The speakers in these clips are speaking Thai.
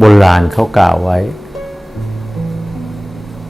โบราณเขากล่าวไว้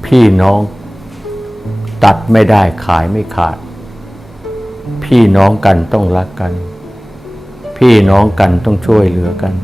พี่น้องตัดไม่ได้ขายไม่ขาด พี่น้องกันต้องรักกัน พี่น้องกันต้องช่วยเหลือกัน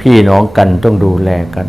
พี่น้องกันต้องดูแลกัน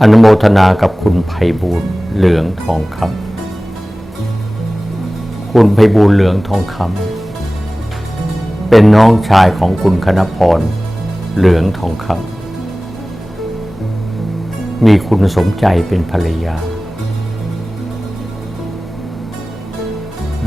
อนุโมทนากับคุณไพบูลย์เหลืองทองคำคุณไพบูลย์เหลืองทองคำเป็นน้องชายของคุณคณพรเหลืองทองคำ มีคุณสมใจเป็นภรรยา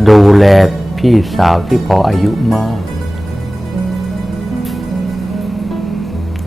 ดูแลพี่สาวที่พออายุมาก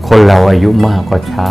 คนเราอายุมากก็ช้า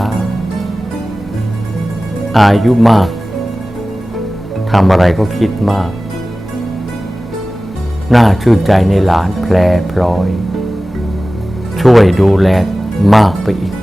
อายุมากทำอะไรก็คิดมาก น่าชื่นใจในหลานแพรพลอย ช่วยดูแลมากไปอีก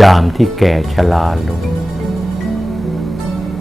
ยามที่แก่ชราลง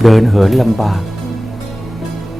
เดินเหินลำบาก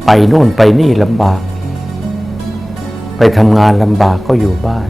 ไปโน่นไปนี่ลำบาก ไปทำงานลำบากก็อยู่บ้าน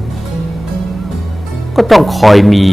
ก็ต้องคอยมี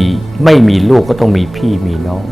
ไม่มีลูกก็ต้องมีพี่มีน้อง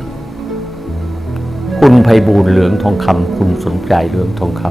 คุณไพบูลย์เหลืองทองคำคุณสนใจเหลืองทองค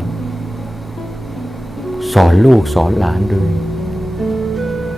ำสอนลูกสอนหลานด้วย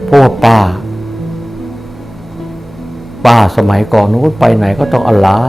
เพราะว่าป้า ป้าสมัยก่อนนู้นไปไหนก็ต้องอลา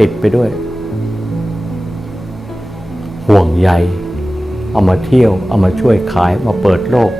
ติดไปด้วย ห่วงใยเอามาเที่ยว เอามาช่วยขายมาเปิดโลก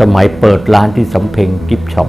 สมัยเปิดร้านที่สำเพ็งกิฟช็อป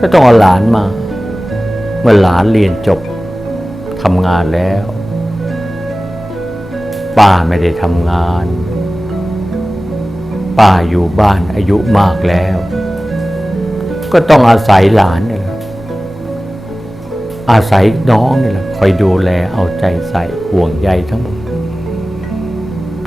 ก็ต้องเอาหลานมา เมื่อหลานเรียนจบทำงานแล้ว ป้าไม่ได้ทำงาน ป้าอยู่บ้านอายุมากแล้ว ก็ต้องอาศัยหลานนี่แหละอาศัยน้องนี่แหละคอยดูแลเอาใจใส่ห่วงใยทั้งหมด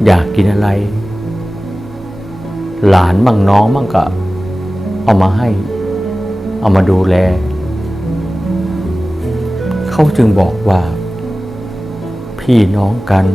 อยากกินอะไร หลานมั่งน้องมั่งก็เอามาให้ เอามาดูแล เขาจึงบอกว่า พี่น้องกัน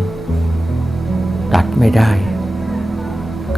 ตัดไม่ได้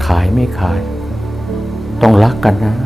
ขายไม่ขาย ต้องรักกันนะ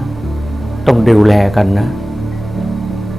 ต้องดูแลกันนะ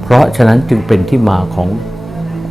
เพราะฉะนั้นจึงเป็นที่มาของ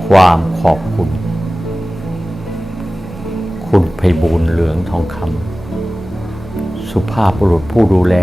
ความขอบคุณ คุณไพบูลเหลืองทองคำสุภาพบุรุษผู้ดูแล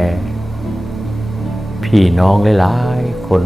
พี่น้องหลายๆคน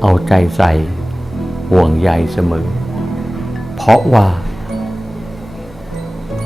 เอาใจใส่ห่วงใยเสมอ เพราะว่า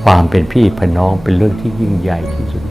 ความเป็นพี่เป็นน้องเป็นเรื่องที่ยิ่งใหญ่ที่สุด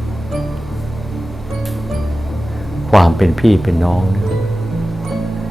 ความเป็นพี่เป็นน้อง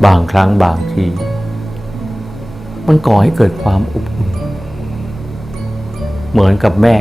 บางครั้งบางที มันก่อให้เกิดความอบอุ่น เหมือนกับแม่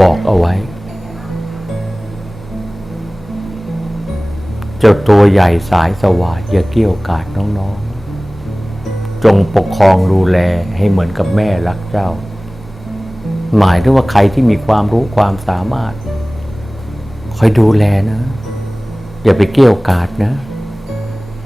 บอกเอาไว้ เจ้าตัวใหญ่สายสว่างอย่าเกี่ยวกาดน้องๆ จงปกครองดูแลให้เหมือนกับแม่รักเจ้า หมายถึงว่าใครที่มีความรู้ความสามารถ คอยดูแลนะ อย่าไปเกี่ยวกาดนะ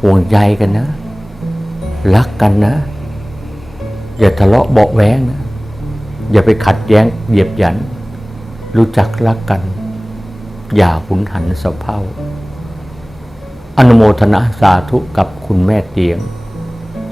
ห่วงใยกันนะ รักกันนะ อย่าทะเลาะเบาะแวงนะ อย่าไปขัดแย้งเหยียบหยัน รู้จักรักกัน อย่าหุนหันสะเพร่าอนุโมทนาสาธุกับคุณแม่เตียง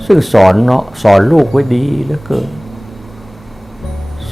ซึ่งสอนเนาะสอนลูกไว้ดีเหลือเกิน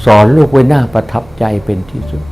สอนลูกไว้หน่าประทับใจเป็นที่สุด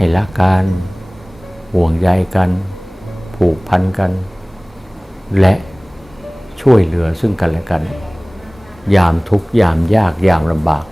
ให้รักกันห่วงใยกัน ผูกพันกัน และช่วยเหลือซึ่งกันและกัน ยามทุกยามยากยามลำบาก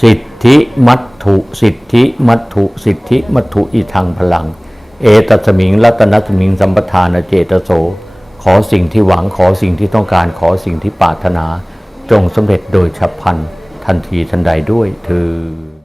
สิทธิมัตถุ สิทธิมัตถุ สิทธิมัตถุอีทางพลัง เอตัสมิงรัตนสมิงสัมปทานเจตโส ขอสิ่งที่หวังขอสิ่งที่ต้องการขอสิ่งที่ปรารถนา จงสำเร็จโดยฉับพลันทันทีทันใดด้วยเธอ